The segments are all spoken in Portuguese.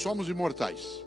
somos imortais,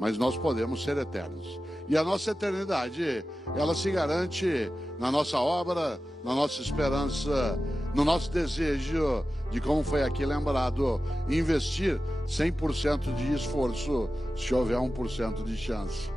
mas nós podemos ser eternos. E a nossa eternidade, ela se garante na nossa obra, na nossa esperança, no nosso desejo de, como foi aqui lembrado, investir 100% de esforço se houver 1% de chance.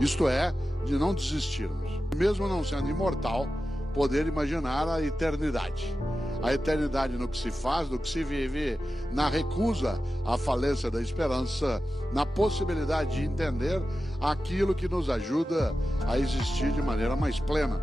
Isto é, de não desistirmos. Mesmo não sendo imortal, poder imaginar a eternidade a eternidade no que se faz, no que se vive, na recusa à falência da esperança, na possibilidade de entender aquilo que nos ajuda a existir de maneira mais plena.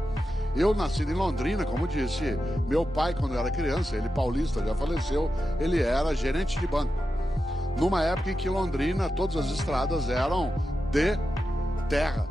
Eu nasci em Londrina, como disse, meu pai, quando era criança, ele paulista, já faleceu, ele era gerente de banco. Numa época em que Londrina, todas as estradas eram de terra.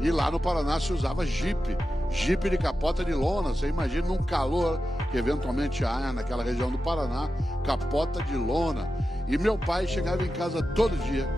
E lá no Paraná se usava jipe Jipe de capota de lona, você imagina num calor que eventualmente há naquela região do Paraná, capota de lona. E meu pai chegava em casa todo dia,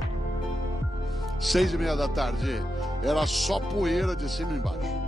seis e meia da tarde, era só poeira de cima e embaixo.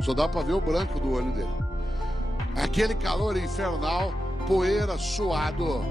Só dá para ver o branco do olho dele. Aquele calor infernal, poeira, suado.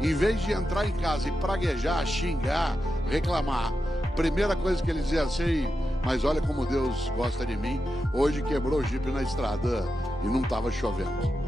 Em vez de entrar em casa e praguejar, xingar, reclamar, primeira coisa que ele dizia assim, mas olha como Deus gosta de mim. Hoje quebrou o jipe na estrada e não estava chovendo.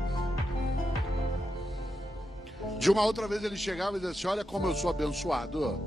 De uma outra vez ele chegava e dizia assim: Olha como eu sou abençoado.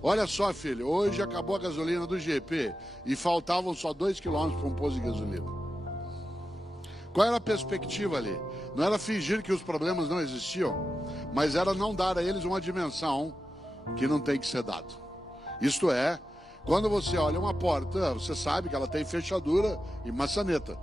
Olha só, filho, hoje acabou a gasolina do GP e faltavam só dois quilômetros para um posto de gasolina. Qual era a perspectiva ali? Não era fingir que os problemas não existiam, mas era não dar a eles uma dimensão que não tem que ser dado. Isto é, quando você olha uma porta, você sabe que ela tem fechadura e maçaneta.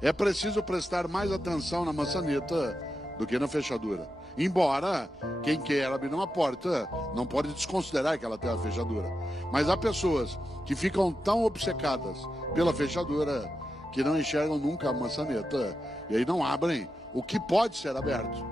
É preciso prestar mais atenção na maçaneta do que na fechadura. Embora quem quer abrir uma porta não pode desconsiderar que ela tem a fechadura. Mas há pessoas que ficam tão obcecadas pela fechadura que não enxergam nunca a maçaneta e aí não abrem o que pode ser aberto.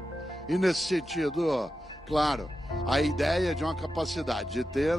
E nesse sentido, claro, a ideia de uma capacidade de ter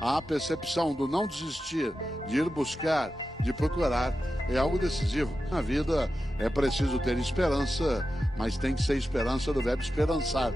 a percepção do não desistir, de ir buscar, de procurar, é algo decisivo. Na vida é preciso ter esperança, mas tem que ser esperança do verbo esperançar.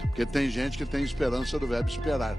Porque tem gente que tem esperança do verbo esperar.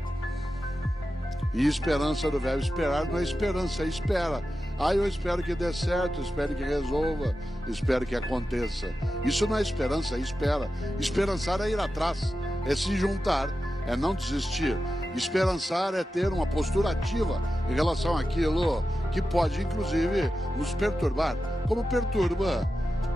E esperança do verbo esperar não é esperança, é espera. Ah, eu espero que dê certo, espero que resolva, espero que aconteça. Isso não é esperança, é espera. Esperançar é ir atrás, é se juntar, é não desistir. Esperançar é ter uma postura ativa em relação àquilo que pode, inclusive, nos perturbar, como perturba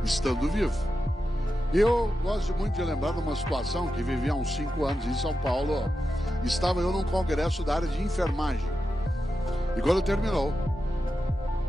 estando vivo. Eu gosto muito de lembrar de uma situação que vivi há uns cinco anos em São Paulo. Estava eu num congresso da área de enfermagem. E quando terminou,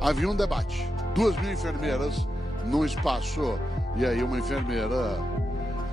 havia um debate. Duas mil enfermeiras num espaço. E aí uma enfermeira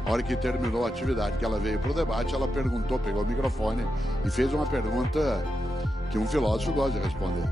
a hora que terminou a atividade, que ela veio para o debate, ela perguntou, pegou o microfone e fez uma pergunta que um filósofo gosta de responder.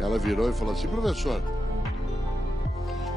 Ela virou e falou assim, professor,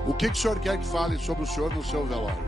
o que, que o senhor quer que fale sobre o senhor no seu velório?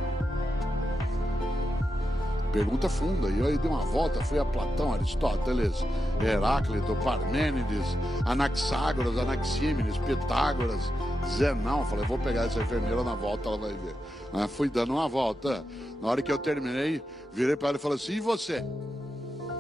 Pergunta funda. E eu aí dei uma volta, fui a Platão, Aristóteles, Heráclito, Parmênides, Anaxágoras, Anaxímenes, Pitágoras, Zenão. Falei, vou pegar essa enfermeira na volta, ela vai ver. Ah, fui dando uma volta. Na hora que eu terminei, virei para ela e falei assim: e você?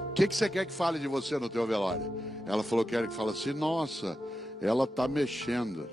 O que, que você quer que fale de você no teu velório? Ela falou: quero que fale assim, nossa, ela está mexendo.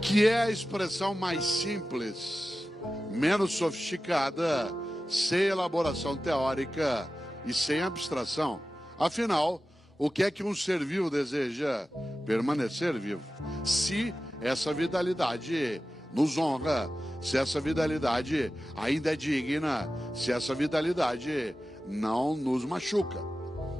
que é a expressão mais simples, menos sofisticada, sem elaboração teórica e sem abstração. Afinal, o que é que um ser vivo deseja? Permanecer vivo. Se essa vitalidade nos honra, se essa vitalidade ainda é digna, se essa vitalidade não nos machuca.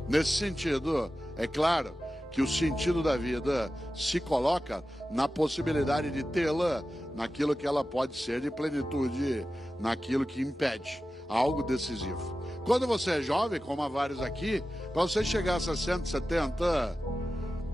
Nesse sentido, é claro, que o sentido da vida se coloca na possibilidade de tê-la naquilo que ela pode ser de plenitude, naquilo que impede algo decisivo. Quando você é jovem, como há vários aqui, para você chegar a 60, 70,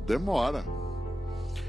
demora.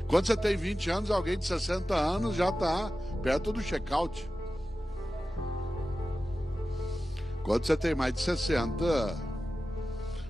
Quando você tem 20 anos, alguém de 60 anos já está perto do check-out. Quando você tem mais de 60,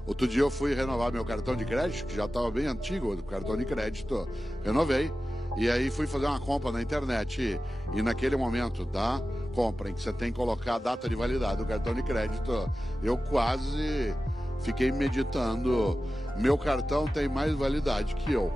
Outro dia eu fui renovar meu cartão de crédito, que já estava bem antigo, o cartão de crédito, renovei. E aí fui fazer uma compra na internet e, e naquele momento, tá? compra, em que você tem que colocar a data de validade do cartão de crédito, eu quase fiquei meditando. Meu cartão tem mais validade que eu.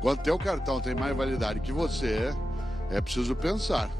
Quando teu cartão tem mais validade que você, é preciso pensar.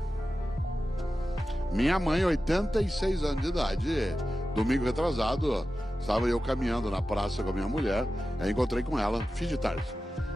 Minha mãe, 86 anos de idade, domingo retrasado, estava eu caminhando na praça com a minha mulher, aí encontrei com ela, fim de tarde.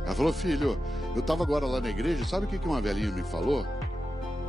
Ela falou, filho, eu estava agora lá na igreja, sabe o que uma velhinha me falou?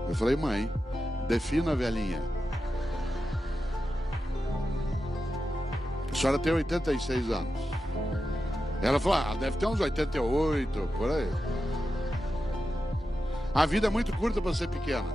Eu falei, mãe, defina a velhinha. A senhora tem 86 anos. Ela falou, ah, deve ter uns 88, por aí. A vida é muito curta para ser pequena.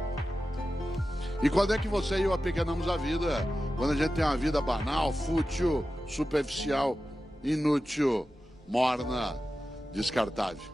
E quando é que você e eu apequenamos a vida? Quando a gente tem uma vida banal, fútil, superficial, inútil, morna, descartável.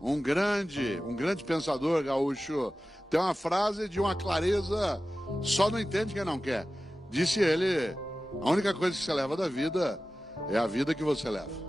Um grande, um grande pensador gaúcho tem uma frase de uma clareza, só não entende quem não quer. Disse ele: a única coisa que você leva da vida é a vida que você leva.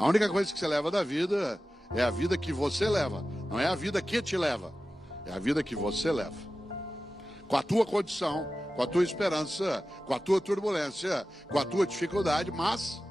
A única coisa que você leva da vida é a vida que você leva, não é a vida que te leva. É a vida que você leva. Com a tua condição, com a tua esperança, com a tua turbulência, com a tua dificuldade, mas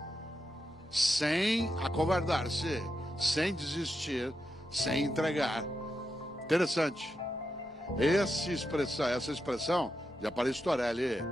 sem acovardar-se, sem desistir, sem entregar. Interessante. Essa expressão, essa expressão de Aparício Torelli,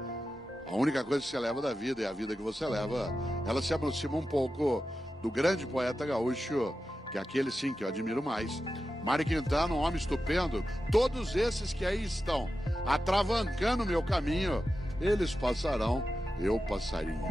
a única coisa que você leva da vida é a vida que você leva, ela se aproxima um pouco do grande poeta gaúcho que é aquele sim que eu admiro mais. Mário Quintana, um homem estupendo. Todos esses que aí estão atravancando meu caminho, eles passarão, eu passarinho.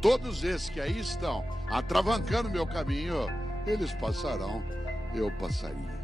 Todos esses que aí estão atravancando meu caminho, eles passarão, eu passarinho.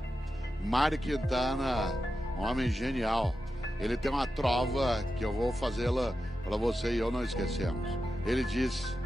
Mário Quintana, um homem genial. Ele tem uma trova que eu vou fazê-la para você e eu não esquecemos. Ele diz: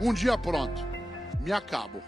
Um dia pronto, me acabo.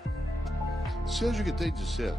Seja o que tem de ser,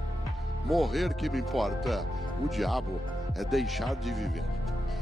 morrer que me importa. O diabo é deixar de viver.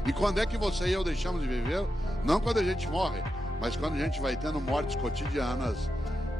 E quando é que você e eu deixamos de viver? Não quando a gente morre, mas quando a gente vai tendo mortes cotidianas,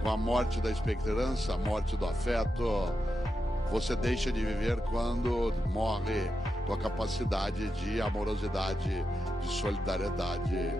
com a morte da esperança, a morte do afeto. Você deixa de viver quando morre com a capacidade de amorosidade, de solidariedade,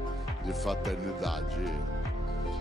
de fraternidade.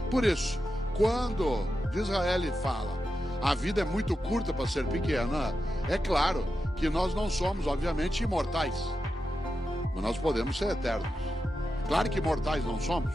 Por isso, quando Israel fala a vida é muito curta para ser pequena. É claro que nós não somos, obviamente, imortais, mas nós podemos ser eternos. Claro que imortais não somos.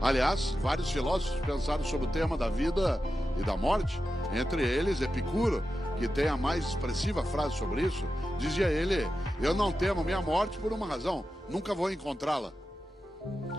Aliás, vários filósofos pensaram sobre o tema da vida e da morte, entre eles Epicuro, que tem a mais expressiva frase sobre isso. Dizia ele: Eu não temo minha morte por uma razão, nunca vou encontrá-la.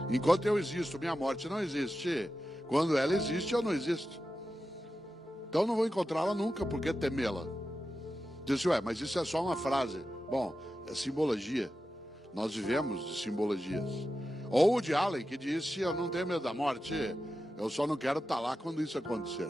Enquanto eu existo, minha morte não existe. Quando ela existe, eu não existo. Então não vou encontrá-la nunca, porque temê-la. Disse, ué, mas isso é só uma frase. Bom, é simbologia. Nós vivemos de simbologias. Ou o de Allen, que disse, eu não tenho medo da morte, eu só não quero estar lá quando isso acontecer.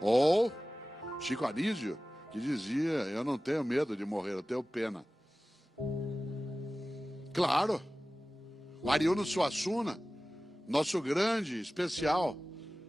Ou Chico Anísio, que dizia, eu não tenho medo de morrer, eu tenho pena. Claro, o Ariano Suassuna, nosso grande, especial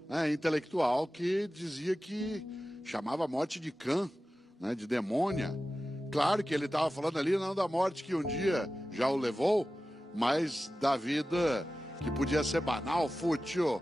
né, intelectual que dizia que chamava a morte de cã, né, de demônia. Claro que ele estava falando ali não da morte que um dia já o levou, mas da vida que podia ser banal, fútil.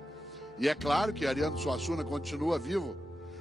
E é claro que Ariano Suassuna continua vivo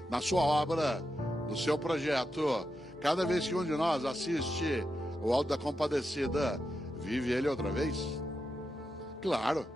na sua obra, no seu projeto. Cada vez que um de nós assiste o Alto da Compadecida, vive ele outra vez? Claro.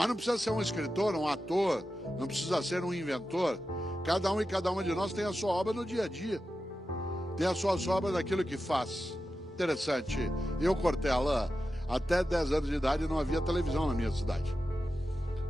Mas não precisa ser um escritor, um ator, não precisa ser um inventor. Cada um e cada uma de nós tem a sua obra no dia a dia. Tem a sua obra daquilo que faz. Interessante. Eu, Cortella, até 10 anos de idade não havia televisão na minha cidade.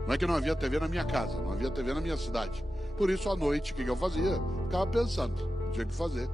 Não é que não havia TV na minha casa, não havia TV na minha cidade. Por isso, à noite, o que eu fazia? Ficava pensando, não tinha que fazer.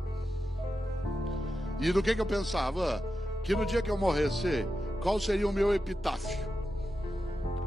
E do que eu pensava? Que no dia que eu morresse, qual seria o meu epitáfio?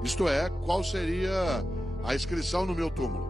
Isto é, qual seria a inscrição no meu túmulo?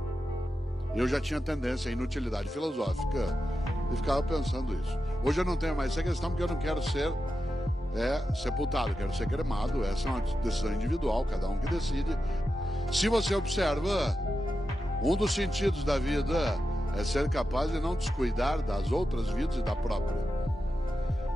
Eu já tinha tendência à inutilidade filosófica e ficava pensando isso. Hoje eu não tenho mais essa questão porque eu não quero ser é, sepultado, quero ser cremado. Essa é uma decisão individual, cada um que decide. Se você observa, um dos sentidos da vida é ser capaz de não descuidar das outras vidas e da própria.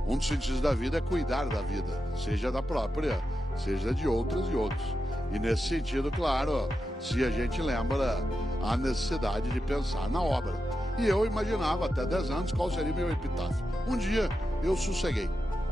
Um dos sentidos da vida é cuidar da vida, seja da própria, seja de outras e outros. E nesse sentido, claro, se a gente lembra a necessidade de pensar na obra. E eu imaginava até 10 anos qual seria meu epitáfio. Um dia eu sosseguei,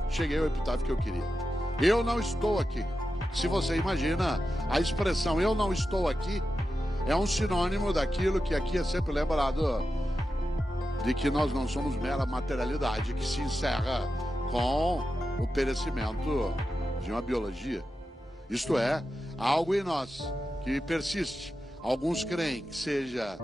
cheguei ao epitáfio que eu queria. Eu não estou aqui. Se você imagina a expressão eu não estou aqui, é um sinônimo daquilo que aqui é sempre lembrado de que nós não somos mera materialidade que se encerra com o perecimento de uma biologia. Isto é, algo em nós que persiste. Alguns creem que seja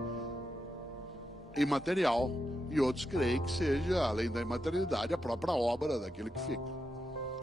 imaterial e outros creem que seja, além da imaterialidade, a própria obra daquilo que fica.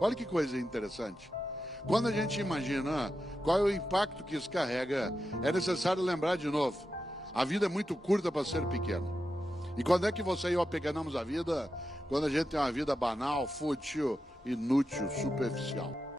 Olha que coisa interessante. Quando a gente imagina qual é o impacto que isso carrega, é necessário lembrar de novo: a vida é muito curta para ser pequena. E quando é que você e eu apeganamos a vida? Quando a gente tem uma vida banal, fútil, inútil, superficial.